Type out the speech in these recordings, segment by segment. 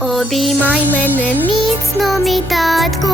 Обіймай мене міцно, мій татко,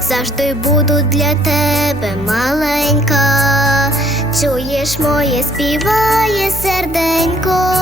завжди буду для тебе маленька. Чуєш моє співає серденько,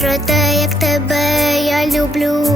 про те, як тебе я люблю.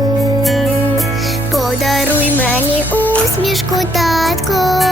Подаруй мені усмішку, татко,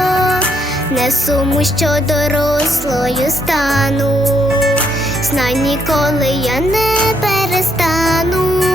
не сумуй, що дорослою стану. Знай ніколи я не перестану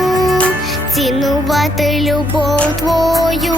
цінувати любов твою.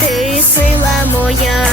Ти сила моя,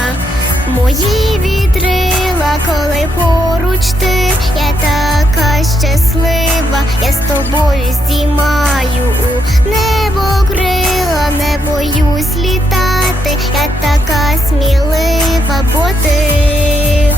мої вітрила, коли поруч ти, я така щаслива, я з тобою здіймаю у небо крила, не боюсь літати, я така смілива, бо ти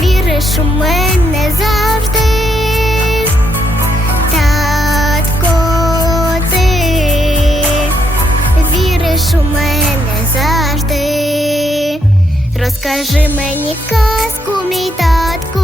віриш у мене завжди. Розкажи мені казку, мій татку,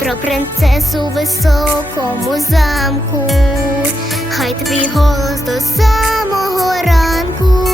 про принцесу в високому замку. Хай твій голос до самого ранку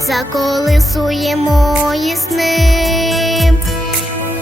заколисує мої сни.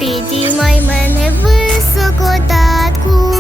Підіймай мене високо, татку,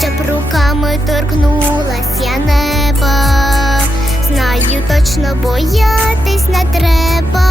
щоб руками торкнулась я неба. Знаю точно боятись не треба,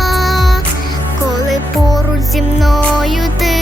зі мною ти,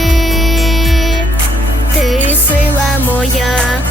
ти сила моя,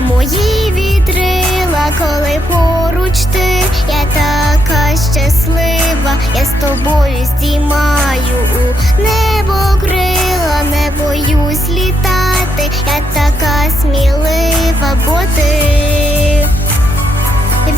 мої вітрила, коли поруч ти, я така щаслива, я з тобою здіймаю у небо крила, не боюсь літати, я така смілива, бо ти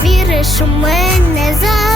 віриш у мене завжди.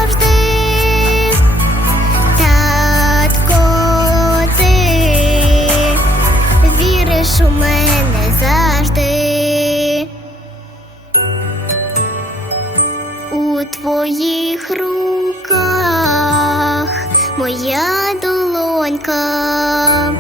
Моя долонька,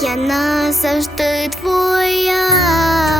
я назавжди твоя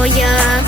моя,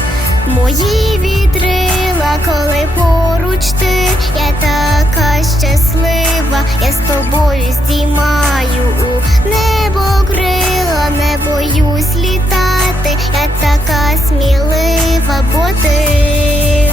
мої вітрила, коли поруч ти, я така щаслива, я з тобою здіймаю у небо крила, не боюсь літати, я така смілива, бо ти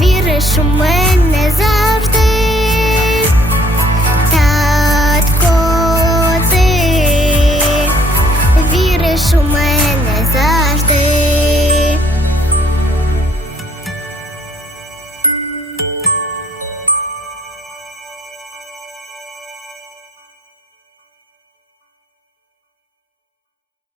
віриш у мене